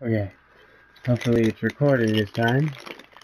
Okay. Hopefully it's recording this time.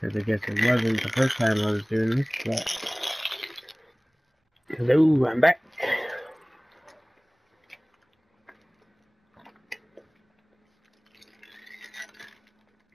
Because I guess it wasn't the first time I was doing this, but... Hello, I'm back.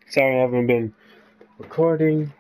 Sorry I haven't been recording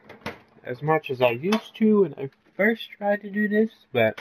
as much as I used to when I first tried to do this, but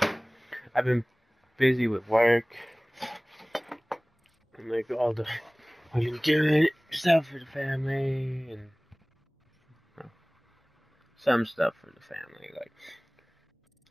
I've been busy with work and like all the I've been doing stuff for the family and well, some stuff for the family. Like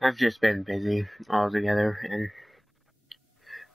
I've just been busy altogether and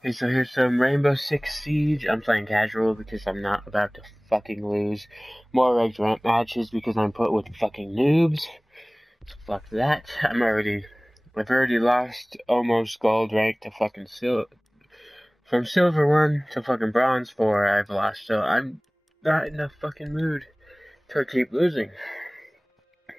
Okay, so here's some Rainbow Six Siege. I'm playing casual because I'm not about to fucking lose more ranked rank matches because I'm put with fucking noobs. So fuck that. I'm already, I've already lost almost gold rank to fucking sil. From silver one to fucking bronze four, I've lost. So I'm not in a fucking mood to keep losing.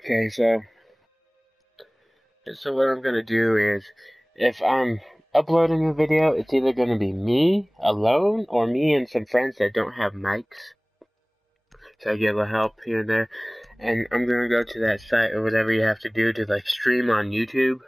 Okay, so so what I'm gonna do is, if I'm uploading a video, it's either gonna be me alone or me and some friends that don't have mics. So I get a little help here and there and I'm gonna go to that site or whatever you have to do to like stream on YouTube.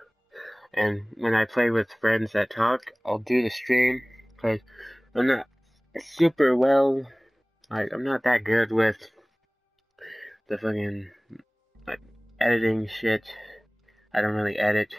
And when I play with friends that talk, I'll do the stream because I'm not super well. Like I'm not that good with the fucking like editing shit. I don't really edit.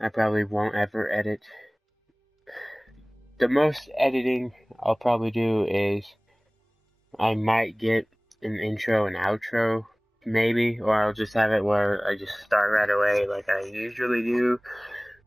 I probably won't ever edit. The most editing I'll probably do is I might get an intro and outro, maybe, or I'll just have it where I just start right away like I usually do,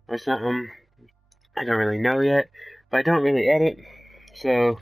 or something. I don't really know yet, but I don't really edit, so,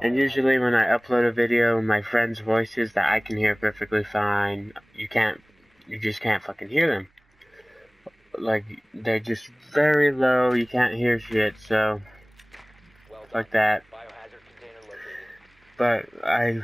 and usually when I upload a video, my friends' voices that I can hear perfectly fine, you can't, you just can't fucking hear them. Like, they're just very low, you can't hear shit, so, like that. But I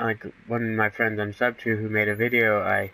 like one of my friends I'm sub to who made a video, I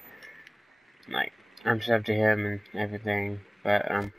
like I'm sub to him and everything, but um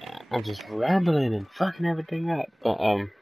yeah, I'm just rambling and fucking everything up. But um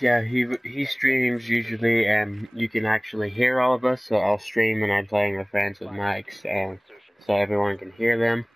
yeah, he he streams usually, and you can actually hear all of us. So I'll stream and I'm playing with friends with mics, and so everyone can hear them.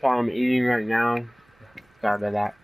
So I'm eating right now. Sorry about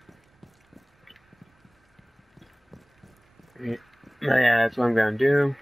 that. Yeah, that's what I'm gonna do.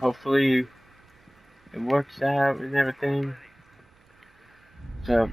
Hopefully it works out and everything. So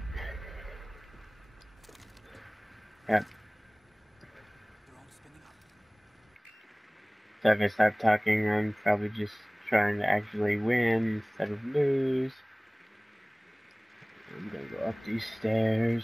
yeah. So if I stop talking, I'm probably just trying to actually win instead of lose. I'm gonna go up these stairs.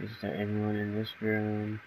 Is there anyone in this room?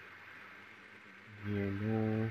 No.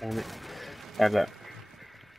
Damn it. But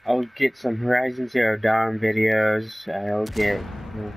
I'll get some Horizon Zero Dawn videos. I'll get you know,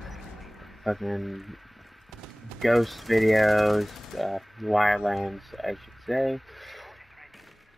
fucking ghost videos, uh, Wildlands, I should say.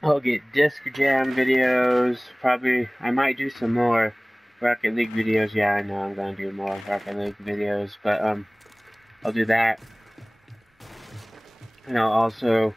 I'll get Disc Jam videos. Probably, I might do some more Rocket League videos. Yeah, I know I'm gonna do more Rocket League videos, but um, I'll do that. And I'll also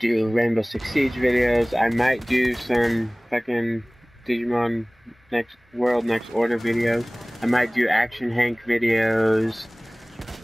do Rainbow Six Siege videos. I might do some fucking Digimon Next World Next Order videos. I might do Action Henk videos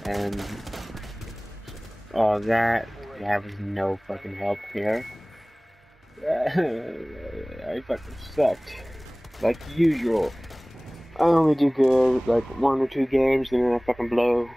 and all that. I have no fucking help here. I fucking sucked. Like usual. I only do good like one or two games and then I fucking blow.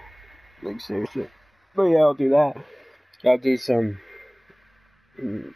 Like seriously. But yeah, I'll do that. I'll do some mm,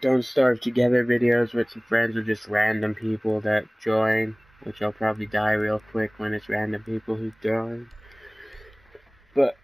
Don't Starve Together videos with some friends or just random people that join. Which I'll probably die real quick when it's random people who join. But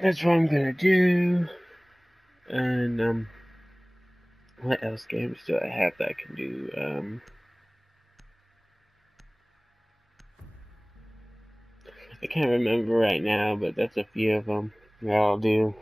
that's what I'm gonna do. And um what else games do I have that I can do? Um, I can't remember right now, but that's a few of them that I'll do.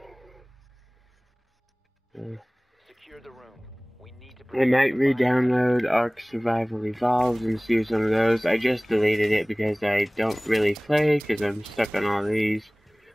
Secure the room. We need to I might re-download Ark Survival Evolved and see some of those. I just deleted it because I don't really play because I'm stuck on all these.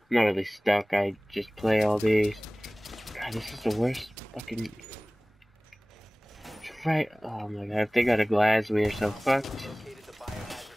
I'm not really stuck, I just play all these. God, this is the worst fucking... Right, oh my god, if they got a Glaz, we are so fucked. located the biohazard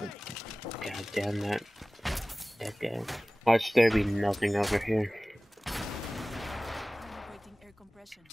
container. Okay, damn that. That guy. Watch there be nothing over here.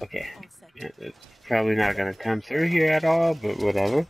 Okay. It's probably not gonna come through here at all, but whatever.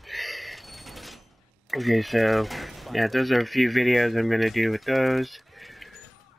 Okay, so yeah, those are a few videos I'm gonna do with those.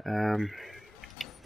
Um,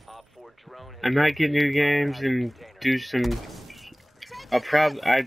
OPFOR drone has I might get new games and do some. I'll probably I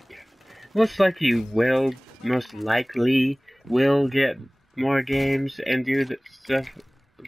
most likely will most likely will get more games and do the stuff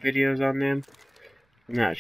videos on them. I'm not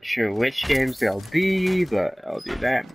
sure which games they'll be, but I'll do that.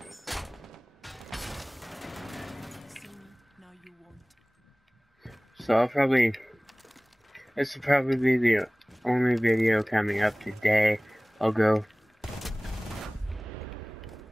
So I'll probably, this will probably be the only video coming up today. I'll go,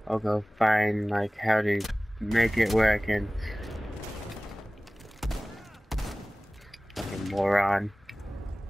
I'll go find like how to make it where I can, fucking moron.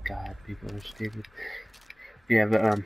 God, people are stupid. Yeah, but um,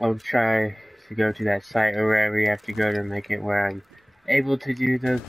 I'll try to go to that site or wherever you have to go to make it where I'm able to do the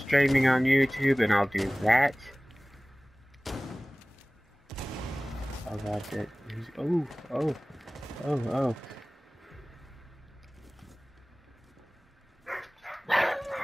streaming on YouTube, and I'll do that. Oh god, that is, oh, oh, oh, oh.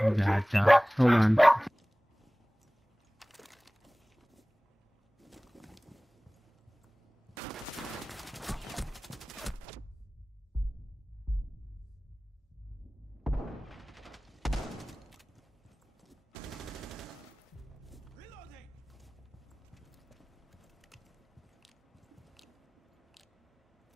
Oh god, uh, hold on.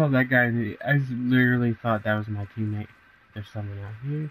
I called that guy. I literally thought that was my teammate. There's someone out here.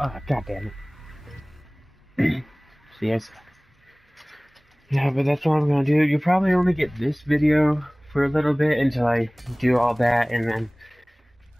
Oh, god damn it. See, yes. Yeah, but that's what I'm gonna do. You'll probably only get this video for a little bit until I do all that, and then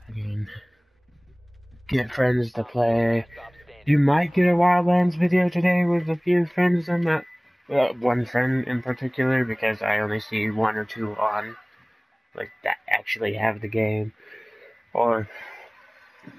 again get friends to play. You might get a Wildlands video today with a few friends. I'm not uh, one friend in particular because I only see one or two on like that actually have the game, or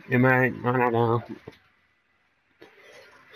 you might I don't know.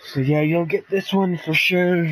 So yeah, you'll get this one for sure.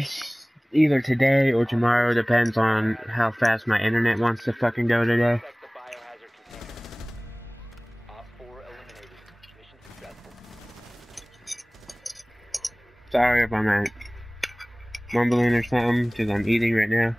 Either today or tomorrow, depends on how fast my internet wants to fucking go today. Protect the biohazard container. Op 4 eliminated. Mission successful. Sorry if I'm mumbling or something, because I'm eating right now.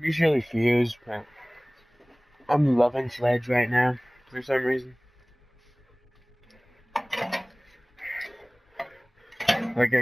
Usually fused, but I'm loving Sledge right now for some reason. Like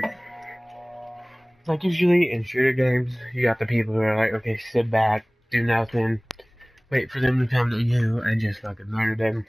like usually in shooter games, you got the people who are like, okay, sit back, do nothing, wait for them to come to you, and just fucking murder them.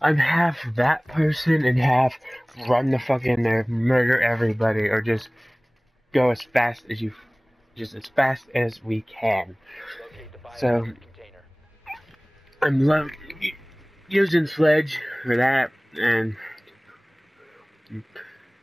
I'm half that person and half run the fuck in there, uh, murder everybody, or just go as fast as you, just as fast as we can. So- I'm love using Sledge for that, and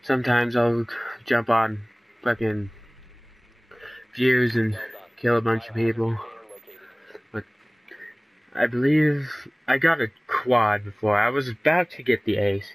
sometimes I'll jump on fucking views and kill a bunch of people. Located. I believe I got a quad before. I was about to get the ace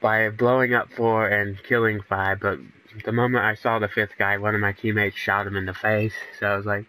by blowing up four and killing five, but the moment I saw the fifth guy, one of my teammates shot him in the face. So I was like,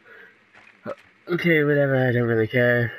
oh, okay, whatever, I don't really care.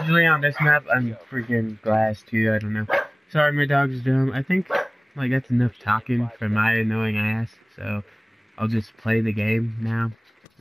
Usually on this map, I'm freaking Glaz too, I don't know. Sorry, my dog's dumb. I think, like, that's enough talking for my annoying ass, so I'll just play the game now,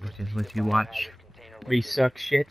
which is what you watch. We suck shit.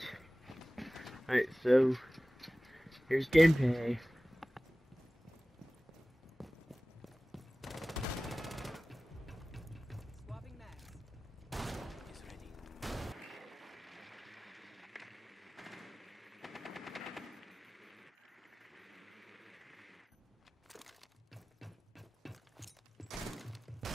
Alright, so here's gameplay.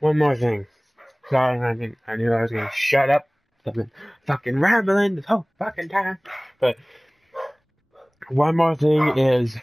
One more thing. Sorry, I, didn't, I knew I was gonna shut up. I've been fucking rambling this whole fucking time. But one more thing is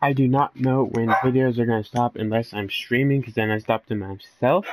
I do not know when videos are gonna stop unless I'm streaming because then I stop them myself.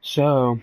So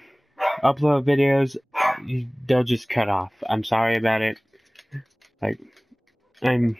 upload videos, you- they'll just cut off. I'm sorry about it. Like I'm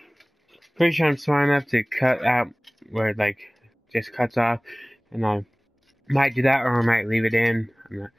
pretty sure I'm smart enough to cut out where like just cuts off, and I might do that or I might leave it in. I'm not.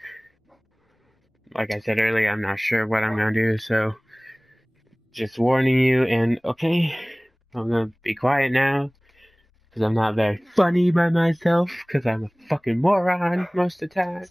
Like I said earlier, I'm not sure what I'm gonna do, so just warning you. And okay, I'm gonna be quiet now because I'm not very funny by myself because I'm a fucking moron most of the time.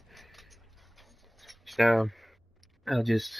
So I'll just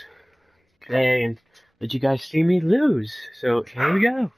play and let you guys see me lose. So here we go.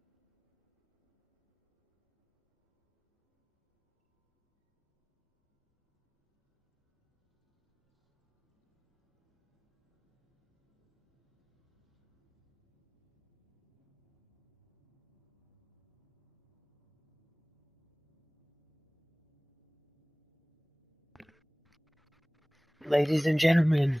Ladies and gentlemen,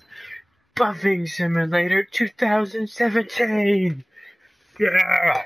Buffing Simulator 2017! Yeah!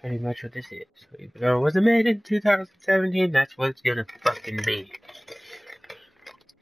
Pretty much what this is. Even though it wasn't made in 2017, that's what it's gonna fucking be.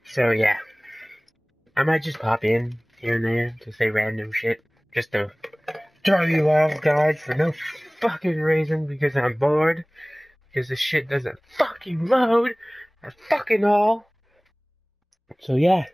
So yeah. I might just pop in here and there to say random shit. Just to throw you off guard for no fucking reason because I'm bored. Because this shit doesn't fucking load at fucking all. So yeah.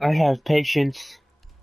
I have patience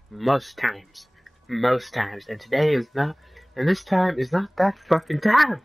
Most times. Most times. And today is not, and this time is not that fucking time.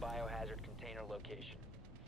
Biohazard container location.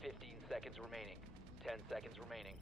15 seconds remaining. 10 seconds remaining.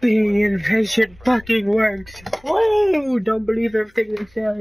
Being impatient fucking works. Woo! Don't believe everything they tell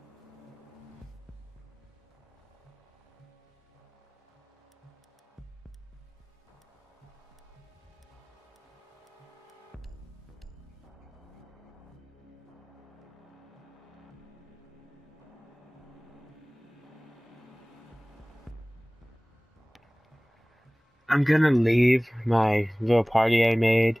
I'm gonna leave my little party I made.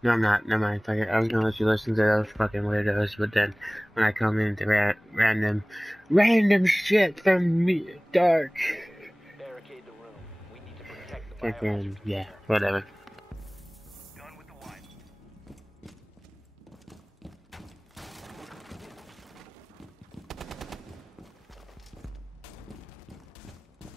No, I'm not. Never mind. Fuck it. I was gonna let you listen to those fucking weirdos, but then when I come into ra- random, random shit from me, dark, Barricade the room. We need to protect the fucking yeah, whatever. Done with the wine.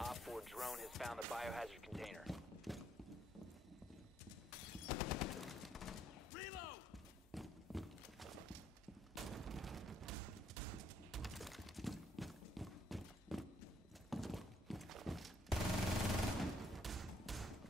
OPFOR drone has found the biohazard container.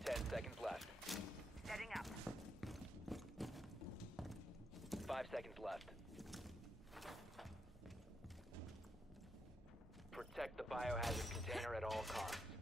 Ten seconds left. Setting up. Five seconds left. Protect the biohazard container at all costs.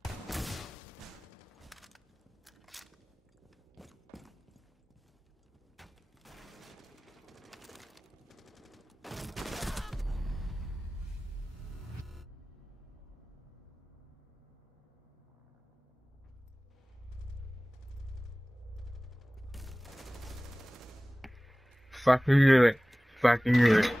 Fucking knew it. Fucking knew it.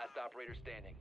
Last operator standing.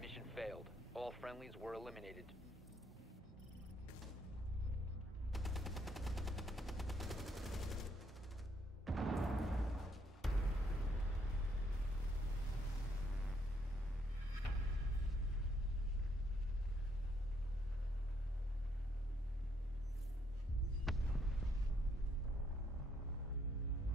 Mission failed. All friendlies were eliminated.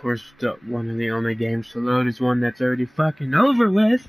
Course, the, one of the only games to load is one that's already fucking over with.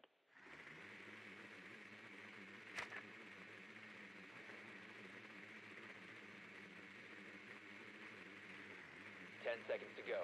Ten seconds to go.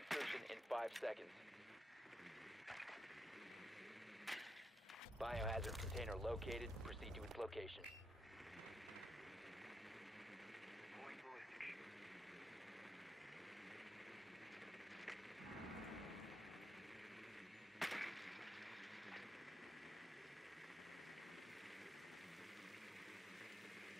Insertion in five seconds. Biohazard container located. Proceed to its location.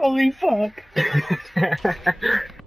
Holy fuck!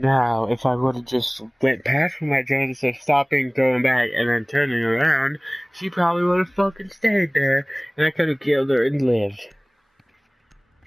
Now, if I would have just went past where my instead of stopping, going back, and then turning around, she probably would have fucking stayed there, and I could have killed her and lived.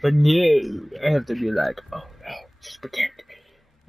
But no, I have to be like, oh no, just pretend.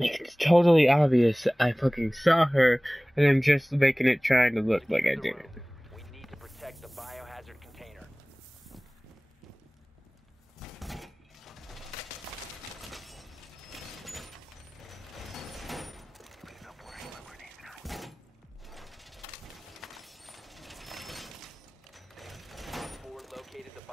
It's totally obvious I fucking saw her, and I'm just making it trying to look like I didn't.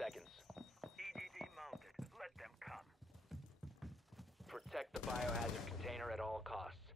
seconds. EDD mounted. Let them come. Protect the biohazard container at all costs.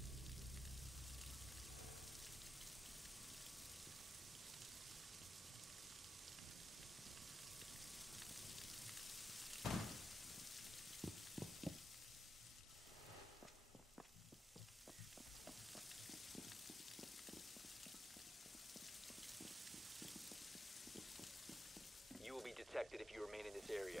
if you remain in this area.